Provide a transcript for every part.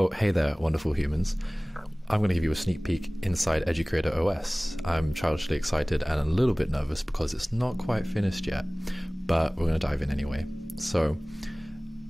Oh, hey there, wonderful humans. I'm going to give you a sneak peek inside Edu-Creator OS. I'm childishly excited and a little bit nervous because it's not quite finished yet, but we're going to dive in anyway. So,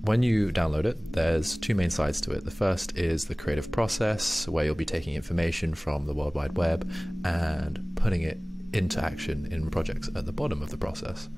when you download it, there's two main sides to it. The first is the creative process, where you'll be taking information from the World Wide Web and putting it into action in projects at the bottom of the process.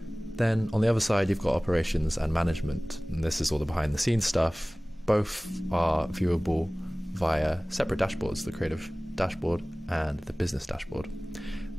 Then on the other side, you've got operations and management. And this is all the behind the scenes stuff. Both are viewable via separate dashboards the creative dashboard and the business dashboard.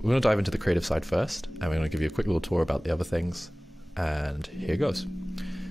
We're going to dive into the creative side first, and we're going to give you a quick little tour about the other things. And here goes.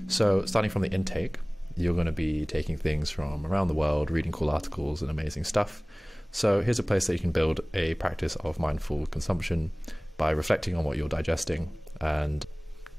So, starting from the intake, you're going to be taking things from around the world, reading cool articles and amazing stuff. So, here's a place that you can build a practice of mindful consumption by reflecting on what you're digesting and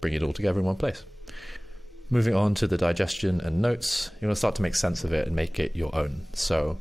bring it all together in one place. Moving on to the digestion and notes, you're going to start to make sense of it and make it your own. So,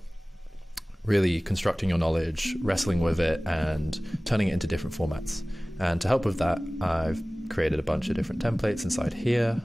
really constructing your knowledge, wrestling with it, and turning it into different formats. And to help with that, I've created a bunch of different templates inside here.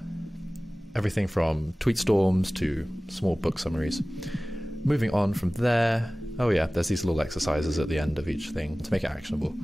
Everything from tweet storms to small book summaries. Moving on from there, oh yeah, there's these little exercises at the end of each thing to make it actionable.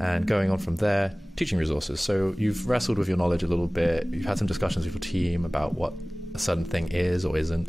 And going on from there, teaching resources. So you've wrestled with your knowledge a little bit, you've had some discussions with your team about what a certain thing is or isn't,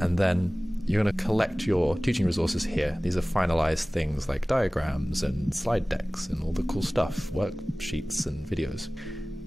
and then you're going to collect your teaching resources here. These are finalized things like diagrams and slide decks and all the cool stuff, worksheets and videos.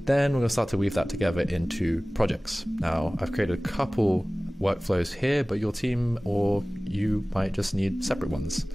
Then we're going to start to weave that together into projects. Now, I've created a couple workflows here, but your team or you might just need separate ones.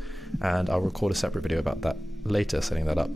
And I'll record a separate video about that later, setting that up.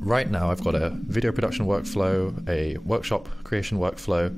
Right now, I've got a video production workflow, a workshop creation workflow,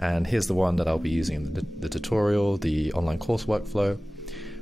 and here's the one that I'll be using in the, the tutorial, the online course workflow.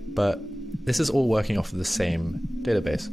But this is all working off of the same database.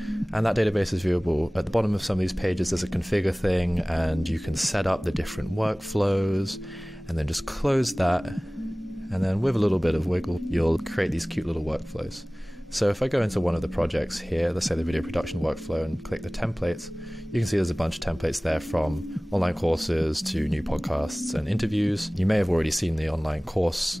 And that database is viewable at the bottom of some of these pages. There's a configure thing, and you can set up the different workflows, and then just close that. And then, with a little bit of wiggle, you'll create these cute little workflows. So if I go into one of the projects here, let's say the video production workflow, and click the templates, you can see there's a bunch of templates there from online courses to new podcasts and interviews. You may have already seen the online course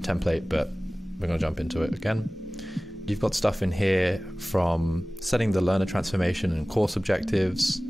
template, but we're going to jump into it again. You've got stuff in here from setting the learner transformation and course objectives,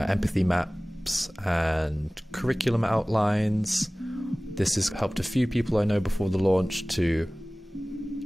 uh, empathy maps, and curriculum outlines. This has helped a few people I know before the launch to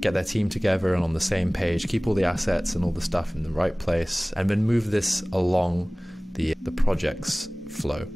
get their team together and on the same page, keep all the assets and all the stuff in the right place, and then move this along the the project's flow.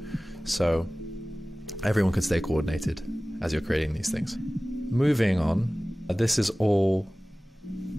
So everyone can stay coordinated as you're creating these things. Moving on, this is all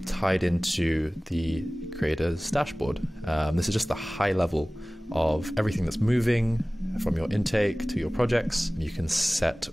tied into the creator's dashboard. Um, this is just the high level of everything that's moving from your intake to your projects. You can set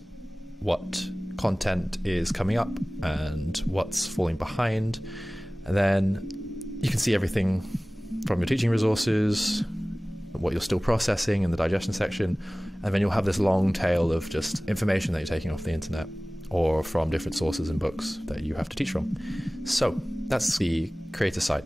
what content is coming up and what's falling behind. And then you can see everything from your teaching resources, what you're still processing in the digestion section, and then you'll have this long tail of just information that you're taking off the internet or from different sources and books that you have to teach from. So that's the creator side.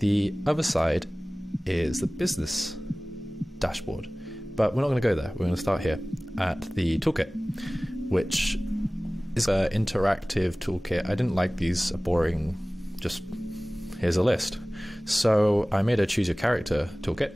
The other side is the business dashboard, but we're not going to go there. We're going to start here at the toolkit, which is an interactive toolkit. I didn't like these boring, just here's a list. So I made a choose your character toolkit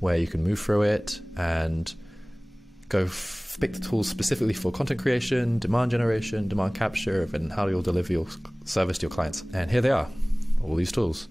where you can move through it and go f- pick the tools specifically for content creation, demand generation, demand capture, and how you'll deliver your service to your clients. And here they are, all these tools.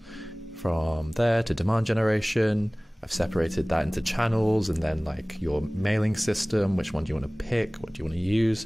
From there to demand generation, I've separated that into channels and then like your mailing system, which one do you want to pick, what do you want to use,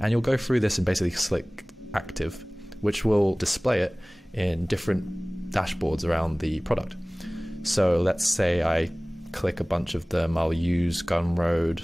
and you'll go through this and basically click active, which will display it in different dashboards around the product. So let's say I click a bunch of them, I'll use Gumroad.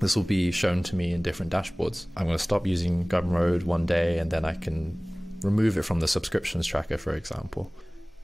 This will be shown to me in different dashboards. I'm going to stop using Gumroad one day and then I can remove it from the subscriptions tracker, for example.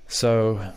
So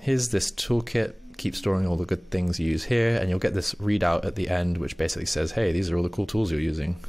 here's this toolkit keep storing all the good things you use here, and you'll get this readout at the end, which basically says, hey, these are all the cool tools you're using.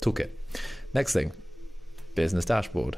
Toolkit. Next thing, business dashboard.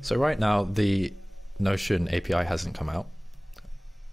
So right now, the Notion API hasn't come out.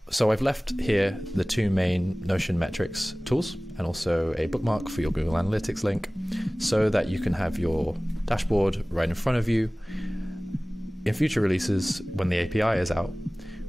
So I've left here the two main Notion metrics tools and also a bookmark for your Google Analytics link so that you can have your dashboard right in front of you. In future releases, when the API is out,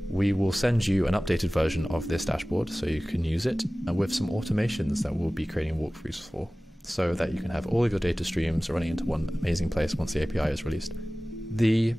we will send you an updated version of this dashboard so you can use it uh, with some automations that we'll be creating walkthroughs for so that you can have all of your data streams running into one amazing place once the API is released. The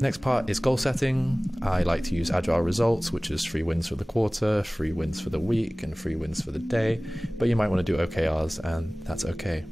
next part is goal setting. I like to use agile results, which is free wins for the quarter, free wins for the week, and free wins for the day. But you might want to do OKRs, and that's okay.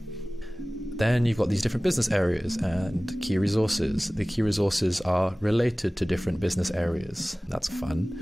Then you've got these different business areas and key resources. The key resources are related to different business areas. That's fun.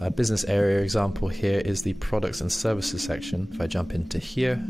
A business area example here is the products and services section. If I jump into here,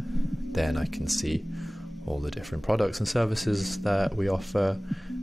then I can see all the different products and services that we offer,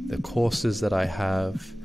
the courses that I have,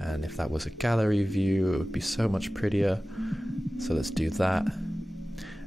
and if that was a gallery view, it would be so much prettier. So let's do that.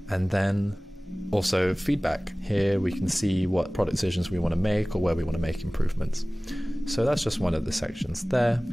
And then also, feedback. Here we can see what product decisions we want to make or where we want to make improvements. So that's just one of the sections there.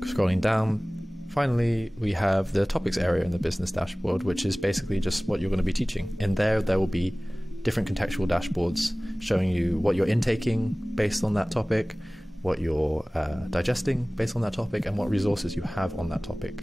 Scrolling down, finally, we have the topics area in the business dashboard, which is basically just what you're going to be teaching. In there, there will be different contextual dashboards showing you what you're intaking based on that topic, what you're uh, digesting based on that topic, and what resources you have on that topic.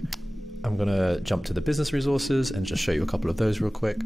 I'm going to jump to the business resources and just show you a couple of those real quick.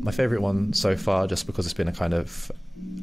My favorite one so far, just because it's been a kind of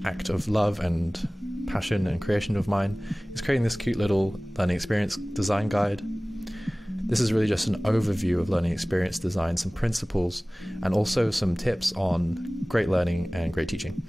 act of love and passion and creation of mine, is creating this cute little learning experience design guide. This is really just an overview of learning experience design, some principles, and also some tips on great learning and great teaching.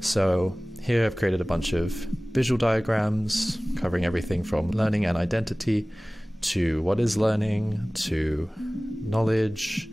So, here I've created a bunch of visual diagrams covering everything from learning and identity to what is learning to knowledge,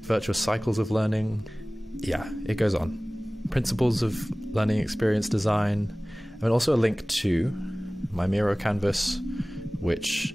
virtuous cycles of learning, yeah, it goes on. Principles of learning experience design, and also a link to my Miro canvas, which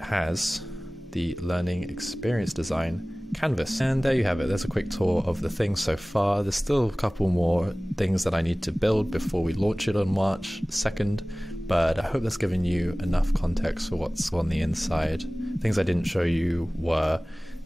has the learning experience design canvas. And there you have it. There's a quick tour of the things so far. There's still a couple more things that I need to build before we launch it on March 2nd, but I hope that's given you enough context for what's on the inside. Things I didn't show you were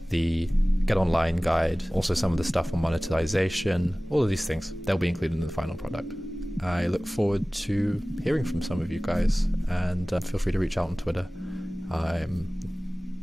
the Get Online guide, also some of the stuff on monetization, all of these things, they'll be included in the final product. I look forward to hearing from some of you guys and uh, feel free to reach out on Twitter. I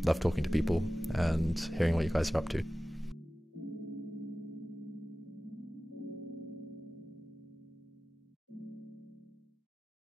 love talking to people and hearing what you guys are up to.